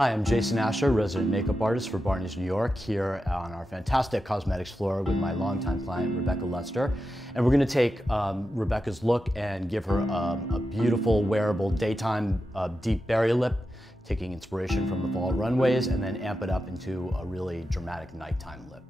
Hi, I'm Jason Ascher, resident makeup artist for Barneys New York, here on our fantastic cosmetics floor with my longtime client, Rebecca Lester. And we're gonna take um, Rebecca's look and give her um, a beautiful, wearable, daytime uh, deep berry lip, taking inspiration from the fall runways, and then amp it up into a really dramatic nighttime lip.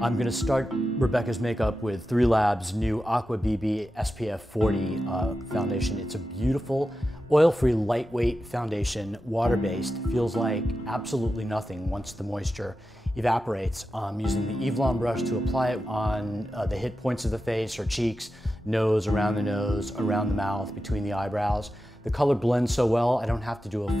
I'm gonna start Rebecca's makeup with 3Lab's new Aqua BB SPF 40 uh, foundation. It's a beautiful, oil-free, lightweight foundation, water-based. Feels like absolutely nothing once the moisture evaporates. I'm using the Eve Lom brush to apply it on uh, the hit points of the face or cheeks, nose, around the nose, around the mouth, between the eyebrows. The color blends so well, I don't have to do a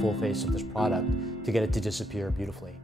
full face of this product to get it to disappear beautifully.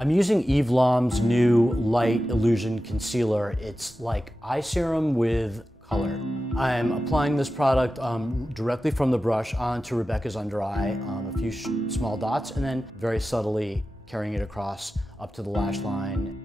I'm using Eve Lom's new Light Illusion Concealer. It's like eye serum with color. I'm applying this product um, directly from the brush onto Rebecca's under eye, um, a few small dots, and then very subtly carrying it across up to the lash line.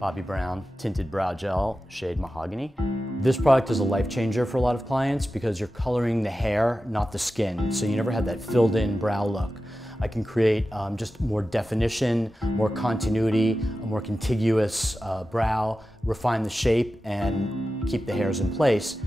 Bobbi Brown Tinted Brow Gel, shade Mahogany. This product is a life changer for a lot of clients because you're coloring the hair, not the skin. So you never have that filled in brow look. I can create um, just more definition, more continuity, a more contiguous uh, brow, refine the shape and keep the hairs in place,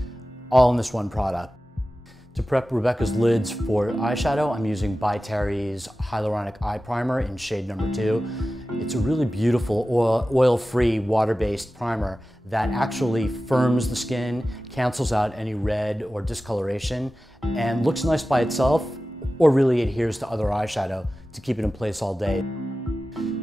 all in this one product. To prep Rebecca's lids for eyeshadow, I'm using By Terry's Hyaluronic Eye Primer in shade number two. It's a really beautiful oil-free, water-based primer that actually firms the skin, cancels out any red or discoloration, and looks nice by itself or really adheres to other eyeshadow to keep it in place all day.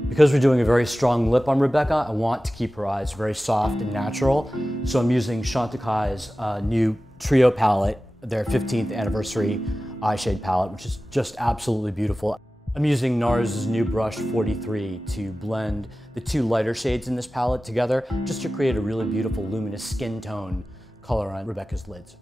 Because we're doing a very strong lip on Rebecca, I want to keep her eyes very soft and natural. So I'm using Chantecaille's uh, new Trio palette, their 15th anniversary eye shade palette, which is just absolutely beautiful. I'm using NARS's new brush 43 to blend the two lighter shades in this palette together just to create a really beautiful luminous skin tone color on Rebecca's lids.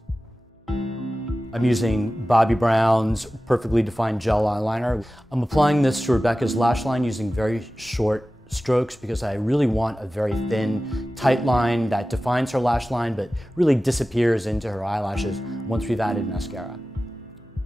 I'm using Bobbi Brown's perfectly defined gel eyeliner. I'm applying this to Rebecca's lash line using very short strokes because I really want a very thin, tight line that defines her lash line but really disappears into her eyelashes once we've added mascara.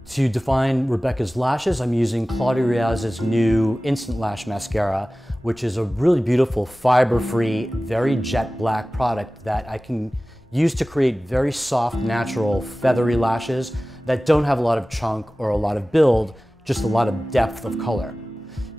To define Rebecca's lashes, I'm using Claudia Riaz's new Instant Lash Mascara, which is a really beautiful fiber-free, very jet black product that I can use to create very soft, natural, feathery lashes that don't have a lot of chunk or a lot of build, just a lot of depth of color.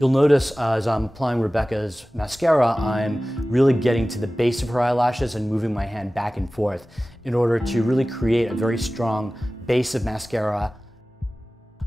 You'll notice as I'm applying Rebecca's mascara, I'm really getting to the base of her eyelashes and moving my hand back and forth in order to really create a very strong base of mascara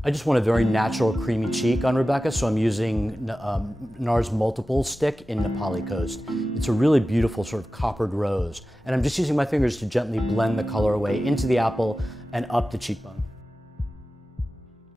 I just want a very natural creamy cheek on Rebecca, so I'm using um, NARS Multiple Stick in Nepali Coast. It's a really beautiful sort of coppered rose. And I'm just using my fingers to gently blend the color away into the apple and up the cheekbone.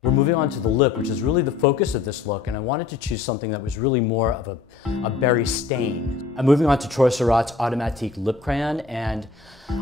We're moving on to the lip, which is really the focus of this look, and I wanted to choose something that was really more of a, a berry stain. I'm moving on to Troy Surratt's Automatique Lip Crayon, and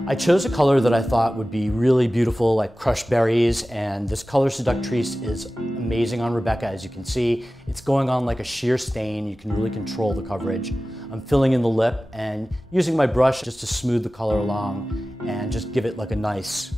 I chose a color that I thought would be really beautiful, like crushed berries, and this color Seductrice is amazing on Rebecca, as you can see. It's going on like a sheer stain. You can really control the coverage. I'm filling in the lip and using my brush just to smooth the color along and just give it like a nice,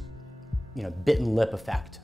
you know, bitten lip effect.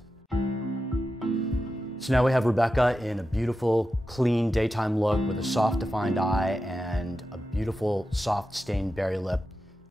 So now we have Rebecca in a beautiful, clean daytime look with a soft defined eye and a beautiful, soft stained berry lip.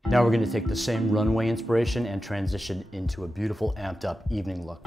Now we're gonna take the same runway inspiration and transition into a beautiful amped up evening look.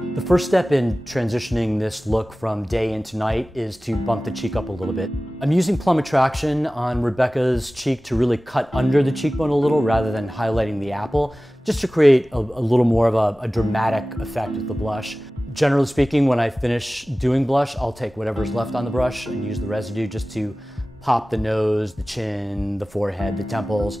The first step in transitioning this look from day into night is to bump the cheek up a little bit. I'm using Plum Attraction on Rebecca's cheek to really cut under the cheekbone a little rather than highlighting the apple, just to create a, a little more of a, a dramatic effect with the blush. Generally speaking, when I finish doing blush, I'll take whatever's left on the brush and use the residue just to pop the nose, the chin, the forehead, the temples,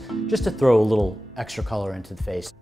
just to throw a little extra color into the face.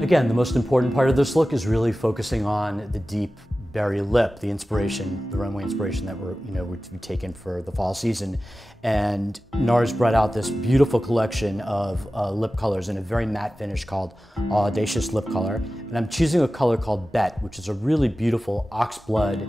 Again, the most important part of this look is really focusing on the deep berry lip, the inspiration, the runway inspiration that we're, you know, we've taken for the fall season. And NARS brought out this beautiful collection of uh, lip colors in a very matte finish called Audacious Lip Color. And I'm choosing a color called Bette, which is a really beautiful oxblood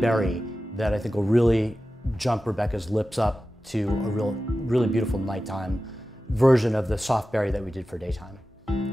berry that I think will really jump Rebecca's lips up to a real, really beautiful nighttime version of the soft berry that we did for daytime.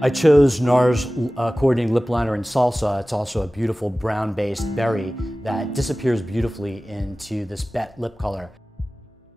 I chose NARS uh, Coordinating Lip Liner in Salsa. It's also a beautiful brown-based berry that disappears beautifully into this Bette lip color.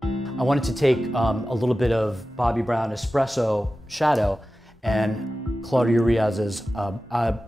I wanted to take um, a little bit of Bobbi Brown Espresso shadow and Claudia Riaz's uh,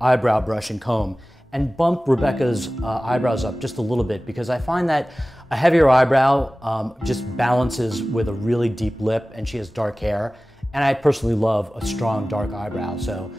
eyebrow brush and comb and bump Rebecca's uh, eyebrows up just a little bit because I find that a heavier eyebrow um, just balances with a really deep lip and she has dark hair. And I personally love a strong dark eyebrow. So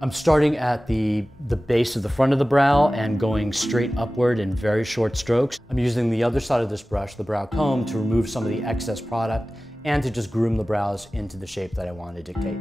I'm starting at the, the base of the front of the brow and going straight upward in very short strokes. I'm using the other side of this brush, the brow comb, to remove some of the excess product and to just groom the brows into the shape that I want to dictate.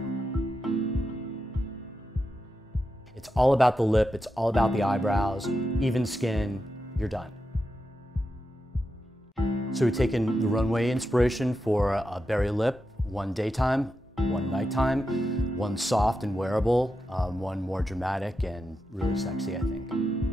It's all about the lip, it's all about the eyebrows, even skin, you're done. So we've taken the runway inspiration for a berry lip, one daytime, one nighttime, one soft and wearable, um, one more dramatic and really sexy, I think.